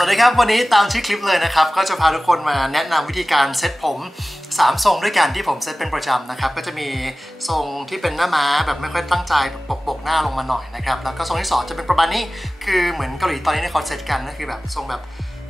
สวัสดีครับ วันนี้ตามชื่อคลิปเลยนะครับ ก็จะพาทุกคนมาแนะนำวิธีการเซตผม 3 ทรงด้วยกันที่ผมเซตเป็นประจำนะครับ ก็จะมีทรงที่เป็นหน้าม้าแบบไม่ค่อยตั้งใจแบบปกปกหน้าลงมาหน่อยนะครับ แล้วก็ทรงที่ 2 จะเป็นประมาณนี้ คือเหมือนเกาหลีตอนนี้ในคอนเซตกันก็คือแบบทรงแบบ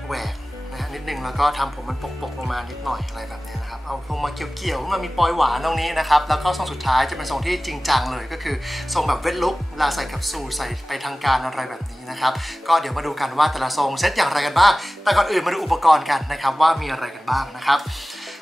แหวก นะฮะนิดนึงแล้วก็ทำผมมันปกปกลงมานิดหน่อยอะไรแบบนี้นะครับเอาลงมาเกี่ยวๆขึ้นมามีปอยหวานตรงนี้นะครับแล้วก็ทรงสุดท้ายจะเป็นทรงที่จริงจังเลย ก็คือทรงแบบเวทลุกเวลาใส่กับสูใส่ไปทางการอะไรแบบนี้นะครับก็เดี๋ยวมาดูกันว่าแต่ละทรงเซตอย่างไรกันบ้าง แต่ก่อนอื่นมาดูอุปกรณ์กันนะครับว่ามีอะไรกันบ้างนะครับ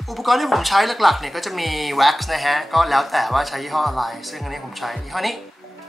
อุปกรณ์ที่ผมใช้หลักๆเนี่ยก็จะมีแว็กซ์นะฮะก็แล้วแต่ว่าใช้ยี่ห้ออะไร ซึ่งอันนี้ผมใช้ยี่ห้อนี้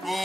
มี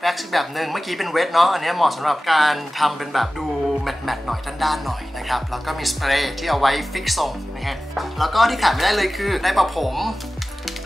แว็กซ์แบบหนึ่งเมื่อกี้เป็น wet เนาะอันนี้เหมาะสำหรับการทำเป็นแบบดู matte ๆหน่อยด้านๆหน่อยนะครับ แล้วก็มีสเปรย์ที่เอาไว้ fix ทรงนะฮะแล้วก็ที่ขาดไม่ได้เลยคือไดร์เป่าผม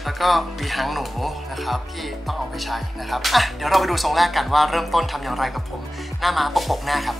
แล้วก็มีหางหนูนะครับที่ต้องเอาไปใช้นะครับอะเดี๋ยวเราไปดูทรงแรกกันว่าเริ่มต้นทำอย่างไรกับผม หน้าม้าปกปกหน้าครับ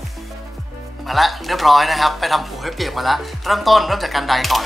มาละเรียบร้อยนะครับ ไปทำผมให้เปียกมาล้วเริ่มต้นเริ่มจากการไดก่อน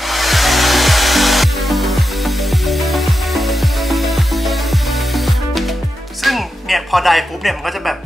เนี่ยพอไดปุ๊บเนี่ยมันก็จะแบบ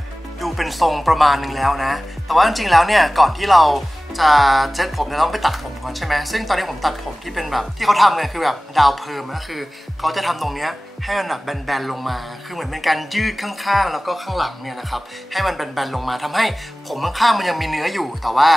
ดูเป็นทรงประมาณหนึ่งแล้วนะ แต่ว่าจริงๆแล้วเนี่ยก่อนที่เราจะเซ็ตผมเนี่ยต้องไปตัดผมก่อนใช่ไหมซึ่งตอนนี้ผมตัดผมที่เป็นแบบที่เขาทำกันคือแบบดาวเพิร์มก็คือเขาจะทำตรงเนี้ยให้มันแบบแบนๆลงมา คือเหมือนเป็นการยืดข้างๆ แล้วก็ข้างหลังเนี่ยนะครับให้มันแบนๆลงมาทำให้ผมข้างๆมันยังมีเนื้ออยู่ แต่ว่า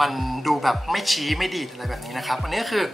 มันดูแบบไม่ชี้ไม่ดีอะไรแบบนี้นะครับอันนี้ก็คือ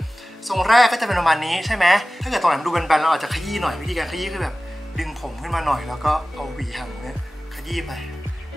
ทรงแรกก็จะเป็นประมาณนี้ใช่ไหมถ้าเกิดตรงไหนมันดูแบนๆเราอาจจะขยี้หน่อยวิธีการขยี้คือแบบ ดึงผมขึ้นมาหน่อยแล้วก็เอาหวีหางเนี่ยขยี้ไป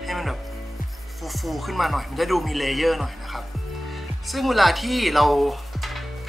ให้มันแบบฟูๆขึ้นมาหน่อย มันจะดูมีเลเยอร์หน่อยนะครับ ซึ่งเวลาที่เรา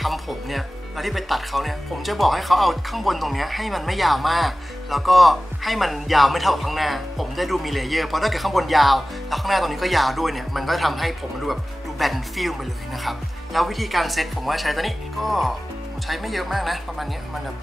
ทำผมเนี่ยเวลาที่ไปตัดเขาเนี่ย ผมจะบอกให้เขาเอาข้างบนตรงเนี้ยให้มันไม่ยาวมาก แล้วก็ให้มันยาวไม่เท่ากับข้างหน้า ผมได้ดูมี layer เพราะถ้าเกิดข้างบนยาว แล้วข้างหน้าตรงนี้ก็ยาวด้วยเนี่ย มันก็ทำให้ผมมันดูแบบดูแบนฟีบไปเลยนะครับ แล้ววิธีการเซ็ตผมว่าใช้ตัวนี้ก็ผมใช้ไม่เยอะมากนะ ประมาณเนี้ยมันแบบ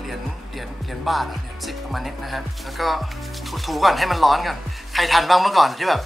เหรียญเหรียญเหรียญบาทเหรียญสิบประมาณนี้นะฮะแล้วก็ถูๆก่อนให้มันร้อนก่อนใครทันบ้างเมื่อก่อนที่แบบ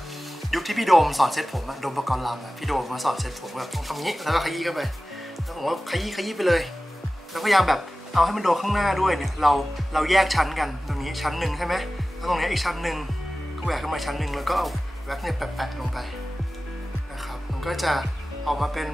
ยุคที่พี่โดมสอนเซตผมอะโดมปกรณ์ลัมอะพี่โดมมาสอนเซตผมแบบต้องทำงี้แล้วก็ขยี้เข้าไป แล้วผมว่าขยี้ขยี้ไปเลย แล้วพยายามแบบเอาให้มันโดนข้างหน้าด้วยเนี่ยเราเราแยกชั้นกันตรงนี้ชั้นหนึ่งใช่ไหมแล้วตรงนี้อีกชั้นหนึ่งก็แหวกขึ้นมาชั้นหนึ่งแล้วก็เอาแว็กเนี่ยแปะๆลงไปนะครับมันก็จะออกมาเป็น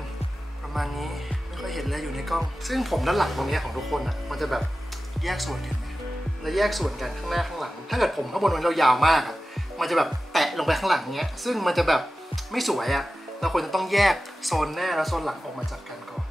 ประมาณนี้ไม่ค่อยเห็นเลยอยู่ในกล้อง ซึ่งผมด้านหลังตรงนี้ของทุกคนอะมันจะแบบ แยกส่วนกันไหมแล้วแยกส่วนกันข้างหน้าข้างหลัง ถ้าเกิดผมข้างบนมันเรายาวมากอะมันจะแบบแปะลงไปข้างหลังเนี้ย ซึ่งมันจะแบบไม่สวยอะเราควรจะต้องแยกโซนหน้าและโซนหลังออกมาจากกันก่อน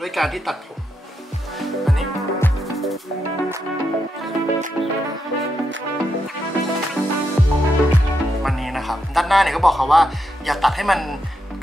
ด้วยการที่ตัดผมอันนี้วันนี้นะครับ ด้านหน้าเนี่ยก็บอกเขาว่า อย่าตัดให้มัน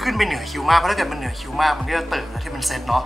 ขึ้นไปเหนือคิ้วมากเพราะถ้าเกิดมันเหนือคิ้วมากมันก็จะเติมแล้วที่มันเซ็ตเนาะ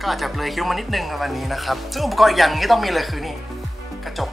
ก็อาจจะเลยคิ้วมานิดนึงวันนี้นะครับ ซึ่งอุปกรณ์อีกอย่างที่ต้องมีเลยคือนี่กระจก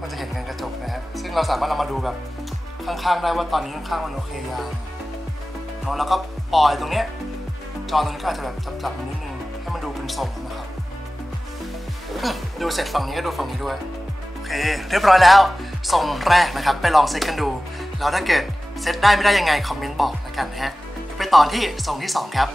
ก็จะเห็นกันกระจกนะฮะซึ่งเราสามารถเอามาดูแบบข้างๆได้ว่าตอนนี้ข้างๆมันโอเคยังเนาะแล้วก็ปล่อยตรงเนี้ยจอตรงนี้ก็อาจจะแบบจับๆมันนิดนึงให้มันดูเป็นทรงนะครับ ดูเสร็จฝั่งนี้ก็ดูฝั่งนี้ด้วยโอเคเรียบร้อยแล้วทรงแรกนะครับ ไปลองเซตกันดู แล้วถ้าเกิดเซตได้ไม่ได้ยังไงคอมเมนต์บอกแล้วกันนะฮะไปตอนที่ทรงที่ 2 ครับ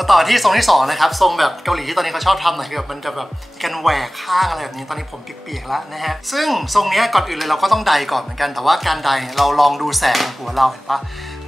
มาต่อที่ทรงที่2นะครับทรงแบบเกาหลีที่ตอนนี้เขาชอบทำหน่อยคือแบบมันจะแบบการแหวกข้างอะไรแบบนี้ตอนนี้ผมเปียกๆแล้วนะฮะซึ่งทรงนี้ก่อนอื่นเลยเราก็ต้องไดก่อนเหมือนกัน แต่ว่าการไดเราลองดูแสงของหัวเราเห็นปะ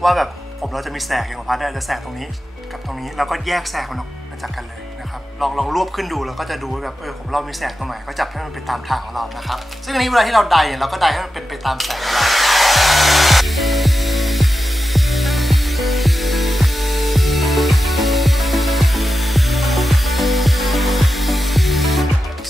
ว่าแบบผมเราจะมีแสงอย่างของพัดเนี่ยจะแสงตรงนี้กับตรงนี้แล้วก็แยกแสงมันออกมาจากกันเลยนะครับลองลองรวบขึ้นดูแล้วก็จะดูว่าแบบเออผมเรามีแสงตรงไหนก็จับให้มันเป็นตามทางของเรานะครับซึ่งอันนี้เวลาที่เราไดเนี่ยเราก็ไดให้มันเป็นไปตามแสงของเรา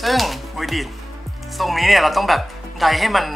ซึ่งวิดิตทรงนี้เนี่ยเราต้องแบบไดให้มัน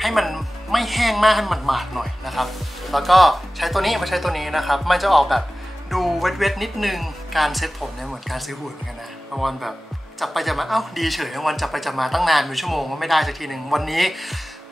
ให้มันไม่แห้งมากให้มันหมาดๆหน่อยนะครับ แล้วก็ใช้ตัวนี้มาใช้ตัวนี้นะครับ มันจะออกแบบดูเวทๆนิดนึง การเซ็ตผมเนี่ยเหมือนการซื้อหุ่นเหมือนกันนะบางวันแบบจับไปจับมา เอ้าดีเฉยบางวันจับไปจับมาตั้งนานเป็นชั่วโมงก็ไม่ได้สักทีหนึ่งวันนี้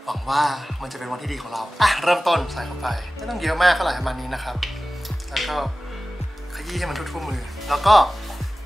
หวังว่ามันจะเป็นวันที่ดีของเรา อะ เริ่มต้นใส่เข้าไป ไม่ต้องเยอะมากเท่าไหร่ประมาณนี้นะครับ แล้วก็ขยี้ให้มันทั่วๆมือ แล้วก็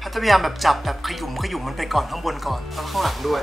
พัฒพยายามแบบจับแบบขยุมขยุมมันไปก่อนข้างบนก่อนแล้วข้างหลังด้วย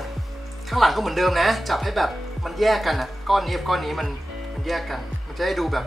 ข้างหลังก็เหมือนเดิมนะ จับให้แบบมันแยกกันอะก้อนนี้กับก้อนนี้มันมันแยกกัน มันจะได้ดูแบบ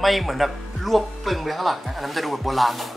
ไม่เหมือนแบบรวบปึงไปข้างหลังนะอันนั้นจะดูแบบโบราณหน่อย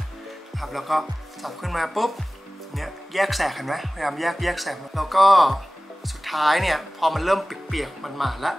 ครับแล้วก็จับขึ้นมาปุ๊บเนี่ยแยกแสกเห็นไหมพยายามแยกแยกแสกแล้วก็สุดท้ายเนี่ยพอมันเริ่มเปียกๆมันหมาดแล้ว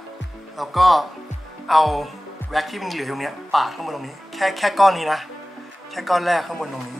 เราก็เอาแว็กที่มันเหลือตรงเนี้ยปาดข้างบนตรงนี้ แค่แค่ก้อนนี้นะ แค่ก้อนแรกข้างบนตรงนี้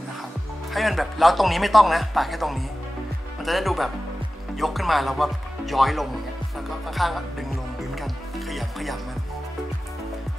ให้มันแบบแล้วตรงนี้ไม่ต้องนะปาดแค่ตรงนี้ มันจะได้ดูแบบยกขึ้นมาแล้วแบบย้อยลงเงี้ยแล้วก็ข้างๆดึงลงดึงกันขยำขยำมัน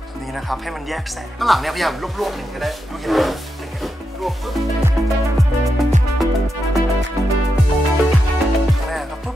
แบบนี้นะครับให้มันแยกแสงข้างหลังเนี่ยพยายามรวบๆหนึ่งก็ได้ดูเห็นไหมอย่างนี้รวบปุ๊บข้างหน้าก็ปุ๊บ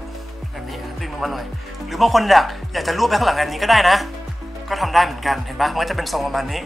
แบบนี้ดึงลงมาหน่อย หรือบางคนอยากอยากจะรวบไปข้างหลังอันนี้ก็ได้นะ ก็ทำได้เหมือนกันเห็นปะมันก็จะเป็นทรงประมาณนี้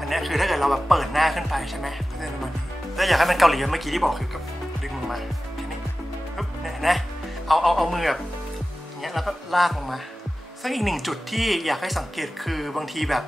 อันนี้คือถ้าเกิดเราแบบเปิดหน้าขึ้นไปใช่ไหมก็จะเป็นประมาณนี้ ถ้าอยากให้มันเกาหลีเมื่อกี้ที่บอกคือก็ดึงลงมาแค่นี้ปึ๊บเนี่ยนะเอาเอาเอามือแบบอย่างเงี้ยแล้วก็ลากลงมาซึ่งอีกหนึ่งจุดที่อยากให้สังเกตคือบางทีแบบ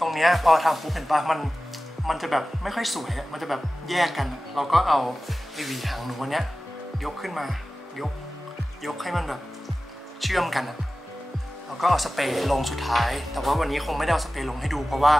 ตรงเนี้ยพอทำปุ๊บเห็นปะมันมันจะแบบไม่ค่อยสวยมันจะแบบแยกกัน เราก็เอาไอวีหางหนูอันเนี้ยยกขึ้นมายกยกให้มันแบบเชื่อมกันอะแล้วก็เอาสเปรย์ลงสุดท้าย แต่ว่าวันนี้คงไม่ได้เอาสเปรย์ลงให้ดู เพราะว่า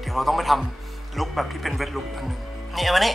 เดี๋ยวเราต้องไปทำลุคแบบที่เป็นเวทลุคอันหนึงนี่เอามานี่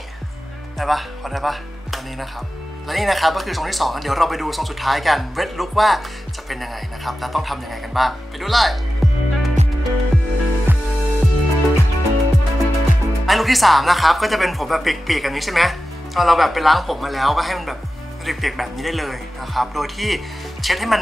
ได้ปะพอได้ปะวันนี้นะครับ และนี่นะครับก็คือทรงที่2เดี๋ยวเราไปดูทรงสุดท้ายกันเวทลุคว่าจะเป็นยังไงนะครับและต้องทำยังไงกันบ้าง ไปดูเลยไอ้ลุคที่3นะครับก็จะเป็นผมแบบเปียกๆกันนี้ใช่ไหมพอเราแบบไปล้างผมมาแล้วก็ให้มันแบบเปียกๆแบบนี้ได้เลยนะครับ โดยที่เช็ดให้มัน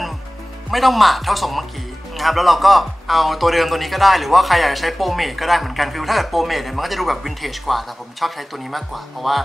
ไม่ต้องหมาดเท่าทรงเมื่อกี้ นะครับแล้วเราก็เอาตัวเดิมตัวนี้ก็ได้หรือว่าใครอยากจะใช้โปรเมดก็ได้เหมือนกันคือถ้าเกิดโปรเมดเนี่ยมันก็จะดูแบบวินเทจกว่าแต่ผมชอบใช้ตัวนี้มากกว่า เพราะว่า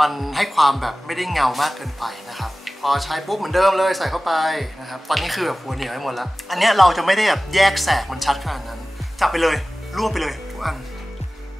มันให้ความแบบไม่ได้เงามากเกินไปนะครับพอใช้ปุ๊บเหมือนเดิมเลยใส่เข้าไปนะครับตอนนี้คือแบบหัวเหนียวไปหมดแล้ว อันนี้เราจะไม่ได้แบบแยกแสกมันชัดขนาดนั้น จับไปเลยรวบไปเลยทุกอัน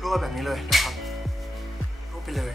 รวบแบบนี้เลยนะครับรวบไปเลย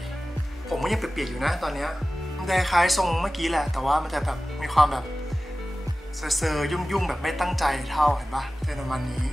ผมก็ยังเปียกๆอยู่นะ ตอนเนี้ยมันจะคล้ายทรงเมื่อกี้แหละ แต่ว่ามันจะแบบมีความแบบ เซอร์ๆยุ่งแบบไม่ตั้งใจเท่าเห็นปะเป็นประมาณนี้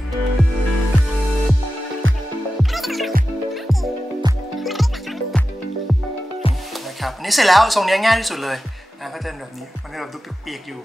นะครับอันนี้เสร็จแล้วทรงนี้ง่ายที่สุดเลยนะก็จะเป็นแบบนี้มันก็แบบดูเปียกๆอยู่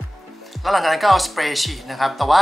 แล้วหลังจากนั้นก็เอาสเปรย์ฉีดนะครับ แต่ว่า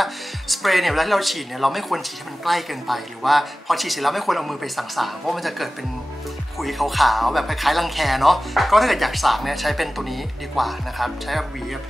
สเปรย์เนี่ยเวลาที่เราฉีดเนี่ยเราไม่ควรฉีดให้มันใกล้เกินไป หรือว่าพอฉีดเสร็จแล้วไม่ควรเอามือไปสางๆเพราะมันจะเกิดเป็นขุยขาวๆแบบคล้ายๆรังแคเนาะก็ถ้าเกิดอยากสางเนี่ยใช้เป็นตัวนี้ดีกว่านะครับใช้แบบหวีแบบ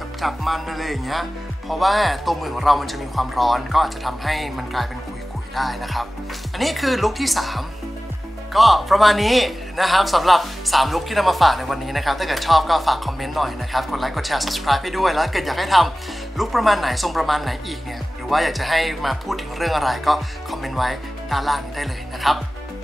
จับจับมันอะไรอย่างเงี้ย เพราะว่าตัวมือของเรามันจะมีความร้อน ก็อาจจะทำให้มันกลายเป็นขุยๆได้นะครับ อันนี้คือลุคที่ 3 ก็ประมาณนี้นะครับสำหรับ 3 ลุคที่นำมาฝากในวันนี้นะครับ ถ้าเกิดชอบก็ฝากคอมเมนต์หน่อยนะครับ กดไลค์กดแชร์ subscribe ไปด้วย แล้วเกิดอยากให้ทำลุคประมาณไหนทรงประมาณไหนอีกเนี่ยหรือว่าอยากจะให้มาพูดถึงเรื่องอะไรก็คอมเมนต์ไว้ด้านล่างนี้ได้เลยนะครับ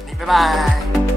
นี่บ๊ายบาย